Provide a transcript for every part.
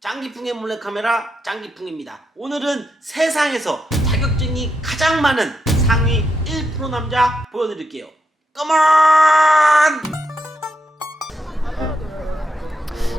짱기풍의 몰래카메라 짱기풍입니다. 오늘은 세상에서 자격증이 가장 많은 상위 1% 남자 보여드릴게요. 컴온!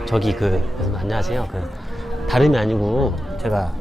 저기 그 안녕하세요. 그 다름이 아니고 제가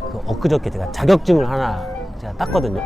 그 엊그저께 제가 자격증을 하나 제가 땄거든요.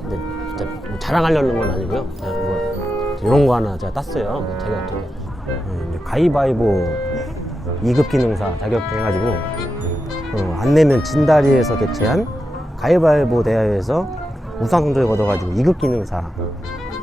근데 진짜 뭐 자랑하려는 건 아니고요. 그냥 뭐 이런 거 하나 제가 땄어요. 그 자격증. 음, 가위바위보 2급 기능사 자격증 해가지고 어, 안 내면 진다리에서 개최한 가위바위보 대회에서 우상 성적을 얻어가지고 2급 기능사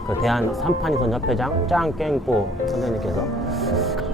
그 대한 삼판이선 협회장 짱깽뽀 선생님께서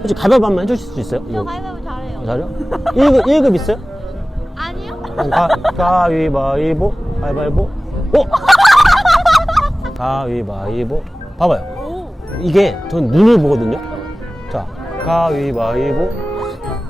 혹시 가위바위보 한번 해주실 수 있어요? 저 가위바위보 잘해요. 잘요? 1급, 1급 있어요? 아니요? 가, 가위바위보 가위바위보 오! 가위바위보 봐봐요 오. 이게 전 눈을 보거든요 자 가위바위보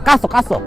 깠어 깠어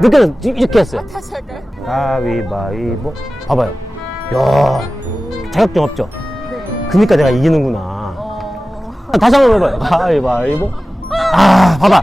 늦게는 이렇게 했어요 다시 할까요? 가위바위보 봐봐요 야 자격증 없죠? 네. 그니까 내가 이기는구나 어. 다시 한 번 해봐요. 가위바위보. 아, 봐봐.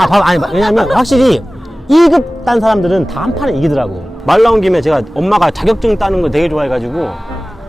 아, 봐봐. 아니, 왜냐면 확실히 1급 딴 사람들은 다 한 판에 이기더라고. 말 나온 김에 제가 엄마가 자격증 따는 거 되게 좋아해가지고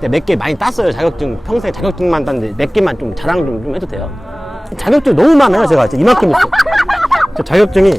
몇 개 많이 땄어요. 자격증. 평생 자격증만 땄는데 몇 개만 좀 자랑 좀, 좀 해도 돼요. 자격증 너무 많아요. 제가 이만큼 있어. 저 자격증이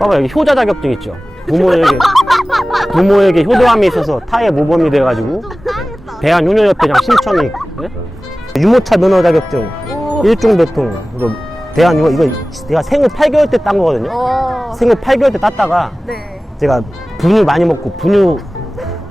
봐봐 여기 효자 자격증 있죠. 부모에게 부모에게 효도함이 있어서 타의 모범이 돼가지고 대한효녀협회장 신청이 네? 유모차 면허 자격증 오. 일종 대통 이거 대한 이거 이거 내가 생후 8개월 때 딴 거거든요. 어. 생후 8개월 때 땄다가 네. 제가 분유 많이 먹고 분유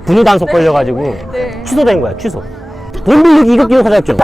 분유 단속 걸려가지고 네. 취소된 거야 취소. 돈 빌리기 이급 기록 자격증.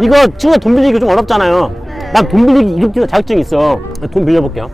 이거 친구가 돈 빌리기 좀 어렵잖아요. 난돈 빌리기 이급 기록 자격증 있어. 돈 빌려볼게요.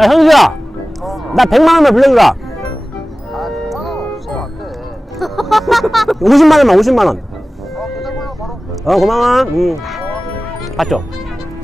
야 현수야, 나 100만 원만 빌려주라. 아, 상관 없어, 안 돼. 50만 원만 50만 원. 어, 바로. 어 고마워. 음. 봤죠?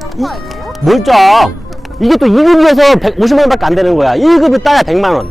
짱거 아니에요? 뭘 짜? 이게 또 2급이어서 150만 원밖에 안 되는 거야. 1급을 따야 100만 원.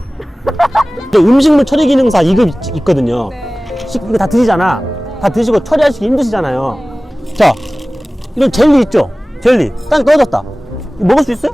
저 음식물 처리 기능사 2급 있, 있거든요. 네. 식- 이거 다 드시잖아. 다 드시고 처리하시기 힘드시잖아요. 자, 이런 젤리 있죠? 젤리. 땅에 떨어졌다. 이거 먹을 수 있어요?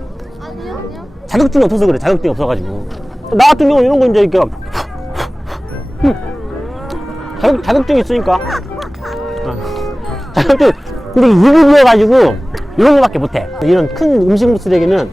자격증이 없어서 그래. 자격증이 없어가지고. 나 같은 경우 이런 거 이제 이렇게 자격, 자격증 있으니까. 어. 자격증. 근데 2급이어가지고 이런 거밖에 못해. 이런 큰 음식물 쓰레기는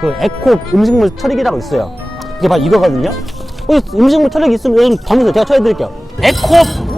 그 에코 음식물 처리기라고 있어요. 이게 바로 이거거든요. 어, 음식물 처리기 있으면 여기 담으세요. 제가 처리해드릴게요. 에코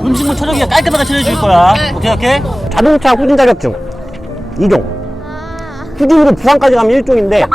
음식물 처리기가 깔끔하게 처리해줄 거야. 오케이, 오케이? 자동차 후진 자격증. 2종. 아. 후진으로 부산까지 가면 1종인데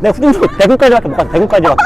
내가 후진으로 대구까지밖에 못 갔어 대구까지밖에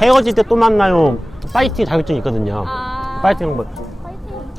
헤어질 때 또 만나요 파이팅 자격증이 있거든요 아. 파이팅 한번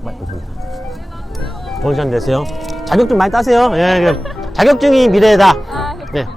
파이팅. 좋은 시간 되세요 자격증 많이 따세요 예, 예. 자격증이 미래다 아, 네.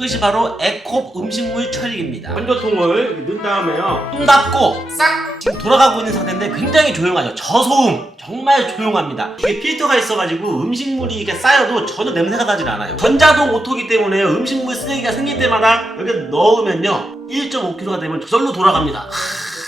이것이 바로 에콥 음식물 처리기입니다. 건조통을 넣은 다음에요. 문 닫고 싹 지금 돌아가고 있는 상태인데 굉장히 조용하죠. 저소음 정말 조용합니다. 이게 필터가 있어가지고 음식물이 이렇게 쌓여도 전혀 냄새가 나질 않아요. 전자동 오토기 때문에 음식물 쓰레기가 생길 때마다 여기 넣으면요 1.5kg가 되면 저절로 돌아갑니다. 하,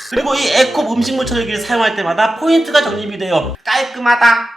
그리고 이 에콥 음식물 처리기를 사용할 때마다 포인트가 적립이 돼요. 깔끔하다.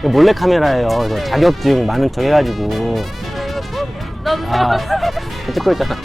이거 몰래 카메라예요 그래서 자격증 많은 척 해가지고 너무 아 찍고 있잖아.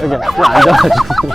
여기 좀 앉아가지고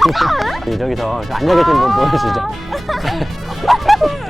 예, 저기서 저 앉아 계신 분 보여주시죠.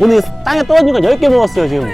오늘 땅에 떨어진 건 10개 먹었어요 지금